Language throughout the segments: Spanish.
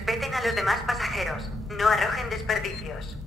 Respeten a los demás pasajeros. No arrojen desperdicios.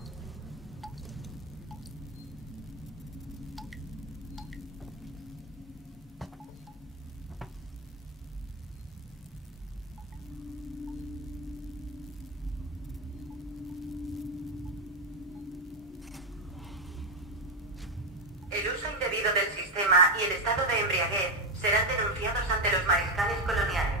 El uso indebido del sistema y el estado de embriaguez serán denunciados ante los mariscales coloniales.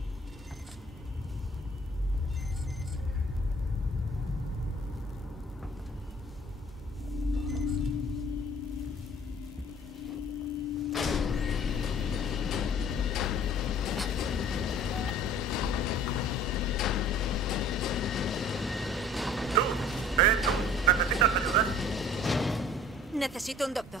Necesito un doctor.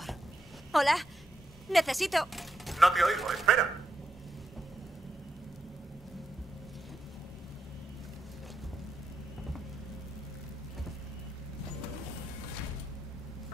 Hola, necesito... No te oigo, espera.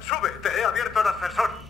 Sube, te he abierto el ascensor.